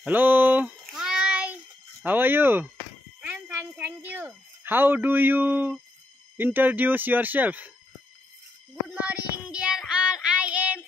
Hello. Hi, How are you? I'm fine, thank you. How do you introduce yourself? Good morning, dear all. I am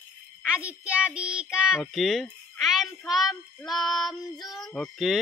Aditya Bika. Okay. I am from Lamjung. Okay.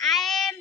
I am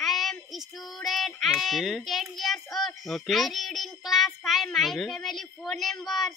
I am a student. I am 10 years old. Okay. I read in class 5. My Okay. family phone numbers.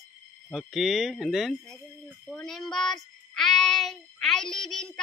Okay. And then? My family phone numbers. Live in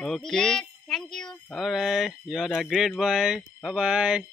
Okay. village. Thank you. Alright. You are a great boy. Bye bye.